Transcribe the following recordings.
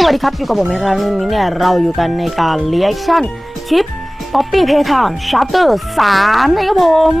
สวัสดีครับ อยู่กับผมในครั้งนี้เนี่ยเราอยู่กันในการเรีแอคชั่นคลิป Poppy Playtime Chapter 3นะครับผม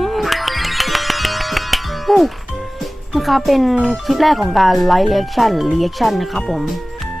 นะครับเป็นคลิปแรกของการไลฟ์เรีแอคชั่นเรีแอคชั่นนะครับผม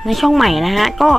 ในช่องใหม่นะฮะ ก็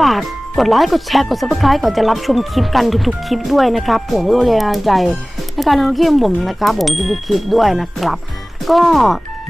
ฝากกดไลค์กดแชร์กด subscribe ก่อนจะรับชมคลิปกันทุกๆคลิปด้วยนะครับ ผมเพื่อเป็นกำลังใจในการทำคลิปของผมนะครับ ผมทุกๆคลิปด้วยนะครับ ก็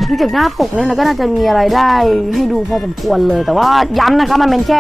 ดูจากหน้าปกเนี่ยนะก็น่าจะมีอะไรได้ให้ดูพอสมควรเลย แต่ว่าย้ำนะครับมันเป็นแค่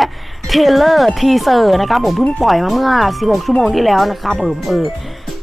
เทเลอร์ทีเซอร์นะครับผมเพิ่งปล่อยมาเมื่อ 16 ชั่วโมงที่แล้วนะครับผมเออ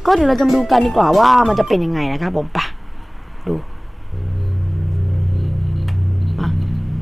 ก็เดี๋ยวเราจะมาดูกันดีกว่าว่ามันจะเป็นยังไงนะครับผมไปะดู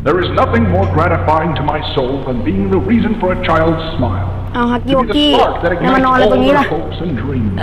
There is nothing more gratifying to my soul than being the reason for a child's smile. เอาฮักกี้ To ว be กี้ the spark that เนี่ยมาน ignites อนอะไร all ตรงนี้ their ล่ะ hopes and dreams.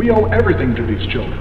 We owe everything to these children.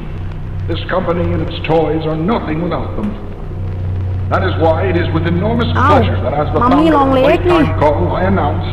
This company and its toys are nothing without them. That is why it is with enormous Ow. pleasure that as the Mommy founder of long leg ni. Playtime Co. I announce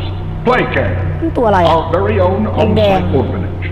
Playcare, นี่ตัวอะไรอ่ะ our very own Deng-deng. on-site orphanage.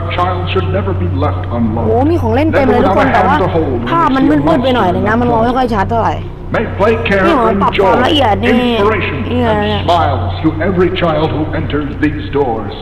A child should never be left โอ้ unloved. มีของเล่นเต็ม Never เลยทุก without คน a แต่ว่า hand to hold when ภาพ they มัน see a มืดๆไปหน่อย monster นึง in นะ their มันมอง toy. ไม่ค่อยชัดเท่าไหร่ May Playcareนี่มันปรับ bring ความ joy, ละเอียดนี่ inspiration, นี่ไง and smiles to every child who enters these doors.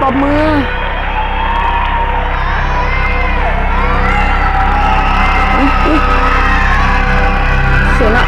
ปรบมืออุ๊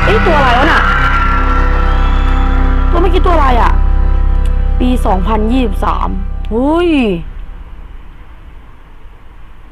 เสียงอะเอ๊ะตัวอะไรวะน่ะตัวเมื่อกี้ตัวอะไรอะ ปี2023เฮ้ย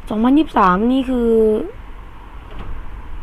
2023นี่คือ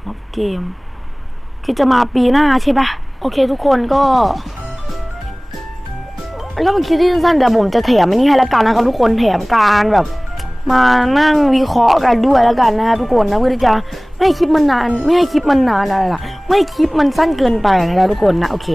ม็อบเกม คือจะมาปีหน้าใช่ปะโอเคทุกคนก็มันก็เป็นคลิปที่สั้นๆแต่ผมจะแถมอันนี้ให้แล้วกันนะครับทุกคนแถมการแบบ มานั่งวิเคราะห์กันด้วยแล้วกันนะครับทุกคนนะเพื่อที่จะไม่ให้คลิปมันนาน ไม่ให้คลิปมันนานอะไรล่ะ ไม่ให้คลิปมันสั้นเกินไปนะครับทุกคนนะโอเค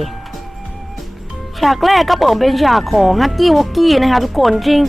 ฉากแรกก็ผมเป็นฉากของฮักกี้วอกกี้นะครับทุกคนจริง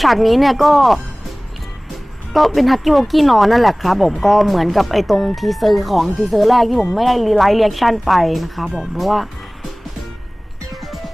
ฉากนี้เนี่ยก็ก็เป็นฮักกี้วอกกี้นอนนั่นแหละครับผมก็เหมือนกับไอ้ตรงทีเซอร์ของทีเซอร์แรกที่ผมไม่ได้รีไลท์เรีแอคชั่นไปนะครับผมเพราะว่า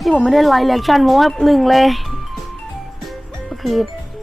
ที่ผมไม่ได้ไลฟ์เรีแอคชั่นเพราะว่าหนึ่งเลย ก็คือ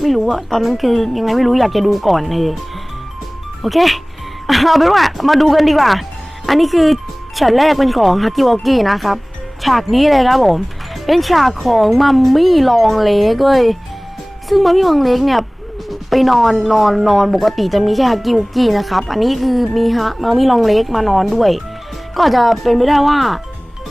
ไม่รู้อะตอนนั้นคือยังไงไม่รู้อยากจะดูก่อนเออโอเคเอาเป็นว่ามาดูกันดีกว่า อันนี้คือฉากแรกเป็นของฮักกี้วอกกี้นะครับ ฉากนี้เลยครับผม เป็นฉากของมัมมี่ลองเล็กเว้ยซึ่งมัมมี่ลองเล็กเนี่ยไปนอนนอนนอนปกติจะมีแค่ฮักกี้วอกกี้นะครับ อันนี้คือมีฮะมัมมี่ลองเล็กมานอนด้วย ก็อาจจะเป็นไปได้ว่า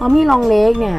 มัมมี่ลองเล็กเนี่ย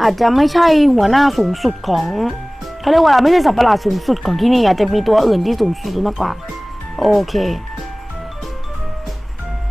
อาจจะไม่ใช่หัวหน้าสูงสุดของ เขาเรียกว่าไม่ใช่สัตว์ประหลาดสูงสุดของที่นี่อาจจะมีตัวอื่นที่สูงสุดมากกว่า โอเค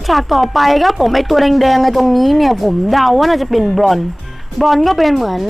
ฉากต่อไปครับผมไอตัวแดงๆไอตรงนี้เนี่ย ผมเดาว่าน่าจะเป็นบรอนบรอนก็เป็นเหมือน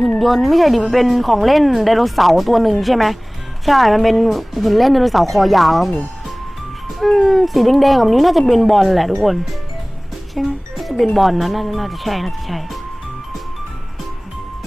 หุ่นยนต์ไม่ใช่ดิเป็นของเล่นไดโนเสาร์ตัวหนึ่งใช่ไหมใช่ มันเป็นหุ่นเล่นไดโนเสาร์คอยาวครับผมสีแดงๆแบบนี้น่าจะเป็นบอลแหละทุกคน ใช่ไหมน่าจะเป็นบอลนะน่าน่าจะใช่น่าจะใช่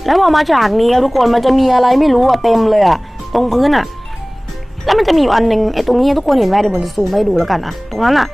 แล้วพอมาฉากนี้ทุกคนมันจะมีอะไรไม่รู้อะเต็มเลยอะตรงพื้นอะแล้วมันจะมีอันหนึ่งไอ้ตรงนี้ทุกคนเห็นไหมเดี๋ยวผมจะซูมให้ดูแล้วกันอะตรงนั้นอะ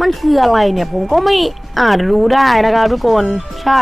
มันคืออะไรเนี่ย ผมก็ไม่อาจรู้ได้นะครับทุกคนใช่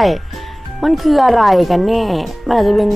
มันคืออะไรกันแน่ มันอาจจะเป็น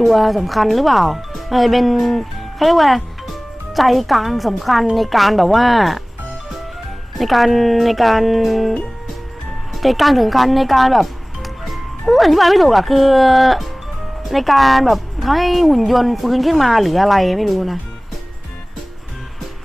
ตัวสำคัญหรือเปล่ามันอาจจะเป็นเขาเรียกว่าใจกลางสำคัญในการแบบว่า ในการในการใจกลางถึงกันในการแบบอธิบายไม่ถูกอะคือ ในการแบบทำให้หุ่นยนต์ฟื้นขึ้นมาหรืออะไรไม่รู้นะ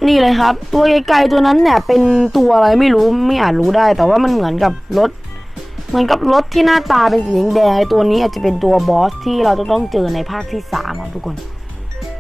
นี่เลยครับ ตัวไกลๆตัวนั้นเนี่ยเป็นตัวอะไรไม่รู้ไม่อาจรู้ได้ แต่ว่ามันเหมือนกับรถเหมือนกับรถที่หน้าตาเป็นสีแดงตัวนี้อาจจะเป็นตัวบอสที่เราจะต้องเจอในภาคที่สามครับทุกคน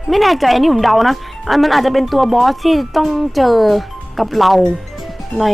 ไม่แน่ใจอันนี้ผมเดานะอันมันอาจจะเป็นตัวบอสที่ต้องเจอกับเราใน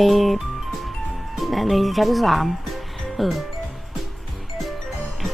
ในในชั้นที่สามเออ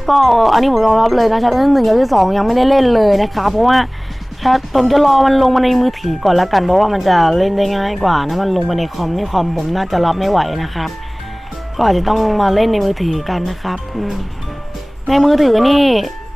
ก็อันนี้ผมยอมรับเลยนะชัตเตอร์หนึ่งกับที่สองยังไม่ได้เล่นเลยนะคะ เพราะว่าชัตผมจะรอมันลงมาในมือถือก่อนละกัน เพราะว่ามันจะเล่นได้ง่ายกว่านะมันลงไปในคอมนี่คอมผมน่าจะรับไม่ไหวนะครับ ก็อาจจะต้องมาเล่นในมือถือกันนะครับในมือถือนี่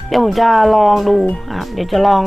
เดี๋ยวผมจะลองดูอะเดี๋ยวจะลอง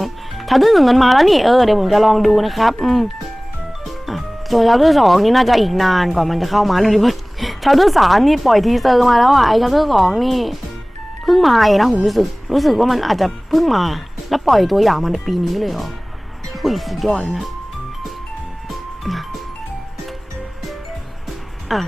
ชัตเตอร์หนึ่งมันมาแล้วนี่เออเดี๋ยวผมจะลองดูนะครับ อืมอะส่วนชัตเตอร์สองนี่น่าจะอีกนานกว่ามันจะเข้ามาดูดิว่าชัตเตอร์สามนี่ปล่อยทีเซอร์มาแล้วอะไอชัตเตอร์สองนี่ เพิ่งมาเองนะผมรู้สึกรู้สึกว่ามันอาจจะเพิ่งมา แล้วปล่อยตัวอย่างมาในปีนี้เลยเหรออุ้ยสุดยอดเลยนะอะ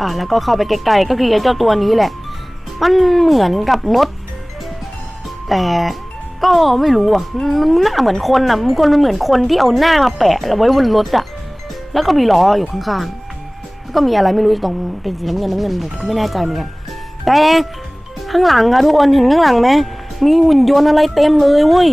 อ่าแล้วก็เข้าไปใกลๆก็คือไอ้เจ้าตัวนี้แหละ มันเหมือนกับรถ แต่ก็ไม่รู้อะ มันหน้าเหมือนคนอะมันคนมันเหมือนคนที่เอาหน้ามาแปะแล้วไว้บนรถอะ แล้วก็มีล้ออยู่ข้างๆ แล้วก็มีอะไรไม่รู้ตรงเป็นสีน้ำเงินน้ำเงินผมก็ไม่แน่ใจเหมือนกัน แต่ ข้างหลังอะทุกคนเห็นข้างหลังไหมมีหุ่นยนต์อะไรเต็มเลยเว้ย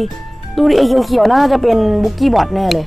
ดูดิไอ้เขียวๆน่าจะเป็นบุกกี้บอทแน่เลย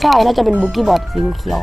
ใช่น่าจะเป็นบุกกี้บอทสีเขียว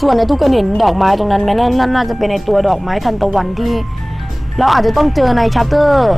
ส่วนในทุกคนเห็นดอกไม้ตรงนั้นไหมนั่นน่าจะเป็นในตัวดอกไม้ทันตะวันที่ เราอาจจะต้องเจอในชัปเตอร์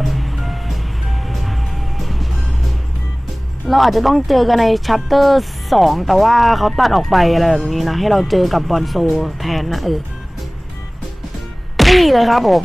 เราอาจจะต้องเจอกันในชัปเตอร์สองแต่ว่าเขาตัดออกไปอะไรแบบนี้นะ ให้เราเจอกับบอลโซแทนนะเออนี่เลยครับผม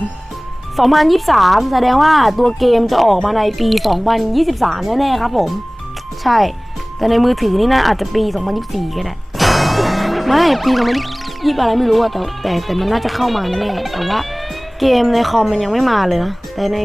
2023 แสดงว่าตัวเกมจะออกมาในปี 2023 แน่ๆครับผม ใช่ แต่ในมือถือนี่น่าอาจจะปี 2024 ก็ได้ ไม่ปี2020อะไรไม่รู้อะแต่แต่แต่มันน่าจะเข้ามาแน่แต่ว่าเกมในคอมมันยังไม่มาเลยนะ แต่ใน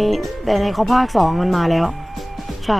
แต่ในคอมภาค 2 มันมาแล้ว ใช่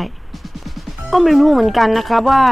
ก็ไม่รู้เหมือนกันนะครับว่า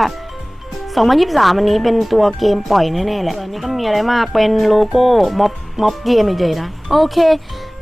2023 อันนี้เป็นตัวเกมปล่อยแน่ๆแหละอันนี้ก็มีอะไรมากเป็นโลโก้ม็อบม็อบเกมเฉยๆนะ โอเค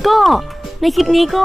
ก็ในคลิปนี้ก็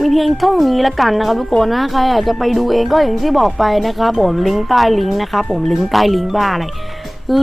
มีเพียงเท่านี้ละกันนะครับทุกคนนะใครอยากจะไปดูเองก็อย่างที่บอกไปนะครับผมลิงก์ใต้ลิงก์นะครับผมลิงก์ใต้ลิงก์บ้าอะไร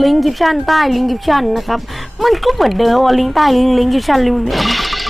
ลิงก์คลิปชั่นใต้ลิงก์คลิปชั่นนะครับมันก็เหมือนเดิมว่าลิงก์ใต้ลิงก์ลิงก์คลิปชั่นลิงก์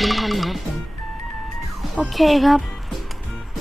ลิงก์พันนะครับผมโอเคครับ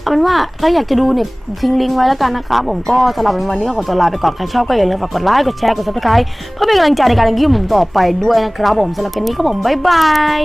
เอาเป็นว่าถ้าอยากจะดูเนี่ยทิ้งลิงก์ไว้แล้วกันนะครับ ผมก็สำหรับวันนี้ก็ขอตัวลาไปก่อนใครชอบก็อย่าลืมฝากกดไลค์กดแชร์กดซับสไครต์เพื่อเป็นกำลังใจในการทำคลิปผมต่อไปด้วยนะครับ ผมสำหรับกันนี้ก็ผมบ๊ายบาย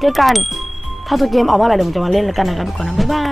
เจอกันถ้าตัวเกมออกมาอะไรเดี๋ยวผมจะมาเล่นแล้วกันนะครับทุกคนนะบ๊ายบาย